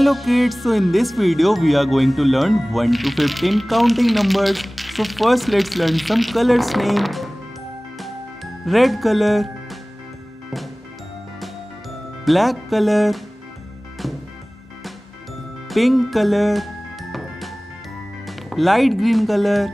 Hello kids, so in this video we are going to learn 1 to 15 counting numbers. So first let's learn some colors name. Red color, black color, pink color, light green color,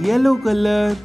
yellow color,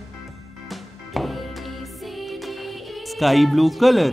sky blue color.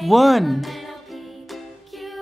One,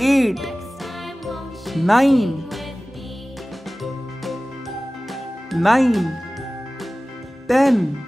eight, nine, nine, ten,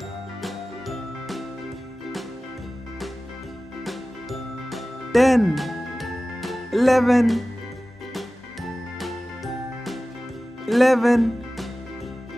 ten, eleven, eleven,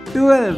twelve,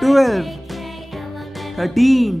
twelve, thirteen,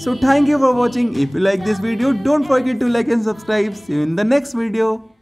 So thank you for watching. If you like this video, don't forget to like and subscribe. See you in the next video.